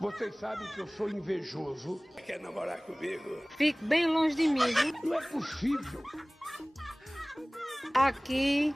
Vocês sabem que eu sou invejoso. Quer namorar comigo? Fique bem longe de mim, viu? Não é possível. Aqui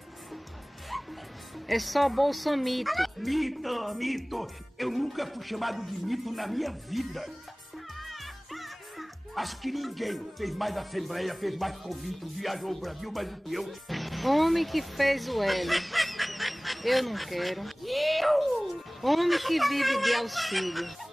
é só bolsomito. Mito, mito. Eu nunca fui chamado de mito na minha vida. Acho que ninguém fez mais assembleia, fez mais convite, viajou o Brasil mais do que eu. Homem que fez o L. Eu não quero. Homem que vive de auxílio.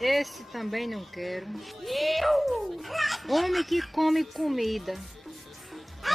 Esse também não quero. Homem que come comida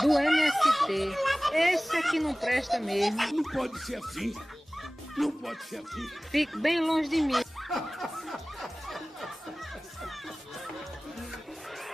do MST. Esse aqui não presta mesmo. Não pode ser assim. Não pode ser assim. Fique bem longe de mim.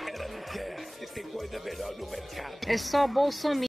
Ela não quer, que tem coisa melhor no mercado. É só bolsomito.